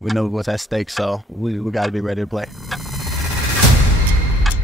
we know what's at stake, so we, we got to be ready to play.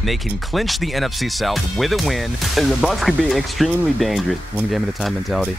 They can clinch the NFC South with a win. And The Bucs could be extremely dangerous. One game at a time mentality.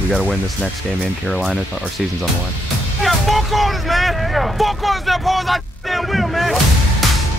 We got to win this next game in Carolina. Our season's on the line. We got four quarters, man. Four quarters that pose our damn wheel, man.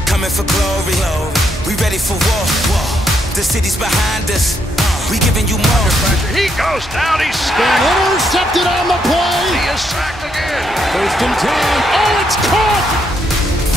Coming for glory. We ready for war. The city's behind us. We giving you more. He goes down. He's intercepted on the play. He is sacked again. First and ten. Oh, it's caught.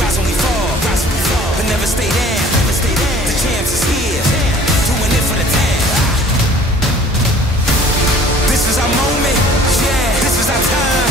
Rise when we fall. Rise when we fall. But never stay down. Never stay down. The champs is here. Doing it for the town. This is our moment. Yeah. This is our time.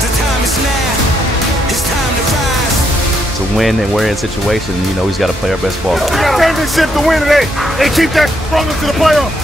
The time is now. It's time to rise. It's a win, and we're in a situation, you know, he's got to play our best ball. We got to turn this ship to win today and keep that sprung into the playoffs.